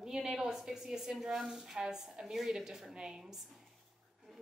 Neonatal asphyxia syndrome has a myriad of different names.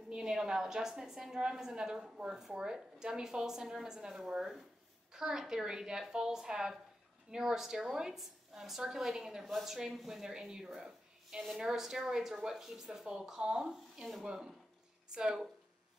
Neonatal maladjustment syndrome is another word for it. Dummy foal syndrome is another word. Current theory that foals have neurosteroids um, circulating in their bloodstream when they're in utero. And the neurosteroids are what keeps the foal calm in the womb. So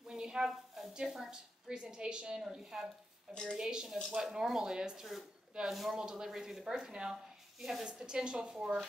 when you have a different presentation or you have a variation of what normal is through the normal delivery through the birth canal, you have this potential for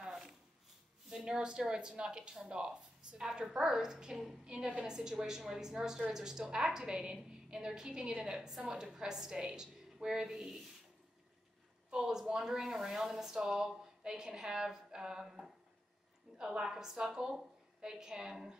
um, the neurosteroids do not get turned off. So after birth can end up in a situation where these neurosteroids are still activating and they're keeping it in a somewhat depressed stage where the foal is wandering around in the stall. They can have um, a lack of suckle. They can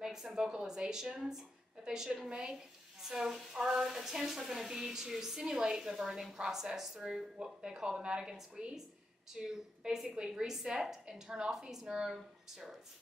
make some vocalizations that they shouldn't make. So our attempts are going to be to simulate the birthing process through what they call the Madigan squeeze to basically reset and turn off these neurosteroids.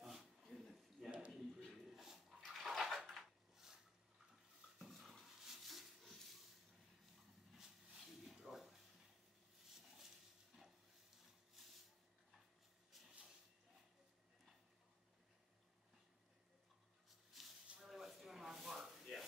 Uh, yeah, can you put it in? really what's doing my work. Yeah.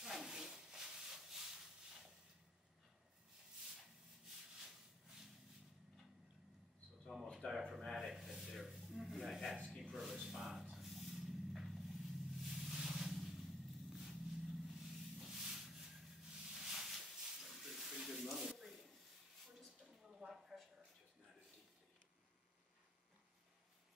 Trying to be. So it's almost diaphragmatic that they're mm-hmm. like asking for a response.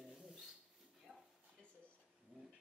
than it is. Yep, this is, Right.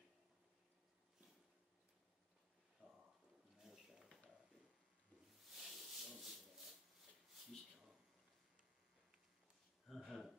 Uh-huh.